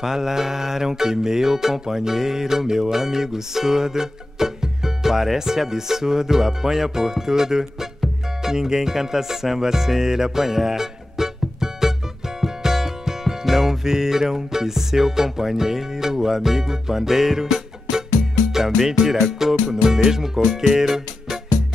Falaram que meu companheiro, meu amigo surdo, parece absurdo, apanha por tudo. Ninguém canta samba sem ele apanhar. Não viram que seu companheiro, amigo pandeiro, também tira coco no mesmo coqueiro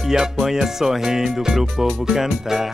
e apanha sorrindo pro povo cantar.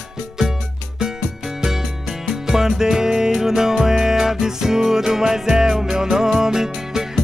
Pandeiro não é absurdo, mas é o meu nome.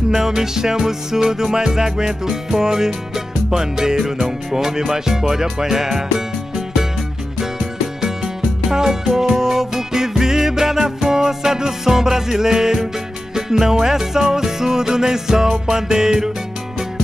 Não me chamo surdo, mas aguento fome. Pandeiro não come, mas pode apanhar. Ao povo que vibra na força do som brasileiro, não é só o surdo, nem só o pandeiro.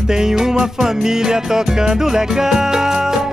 Tem uma família tocando legal.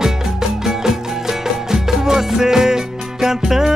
Você cantando,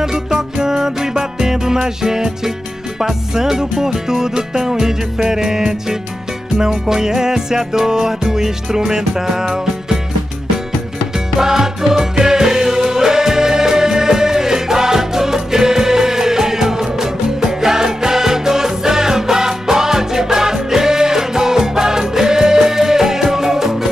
gente, passando por tudo tão indiferente. Não conhece a dor do instrumental. Batuqueiro,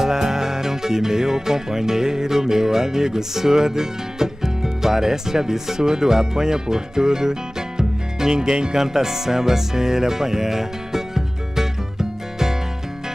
Falaram que meu companheiro, meu amigo surdo, parece absurdo, apanha por tudo. Ninguém canta samba sem ele apanhar.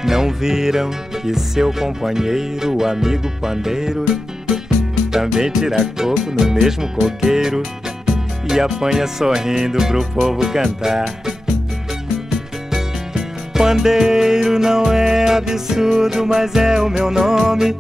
Não viram que seu companheiro, o amigo pandeiro, também tira coco no mesmo coqueiro e apanha sorrindo pro povo cantar. Pandeiro não absurdo, mas é o meu nome.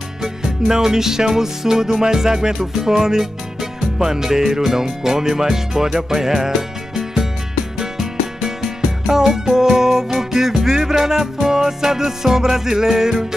Não me chamo surdo, mas aguento fome. Pandeiro não come, mas pode apanhar. Ao povo que vibra na força do som brasileiro,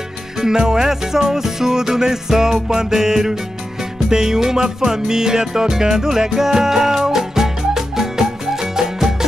não é só o surdo, nem só o pandeiro. Tem uma família tocando legal.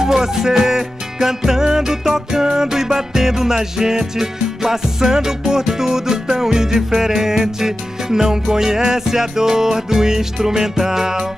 Você cantando, tocando e batendo na gente, passando por tudo tão indiferente. Não conhece a dor do instrumental.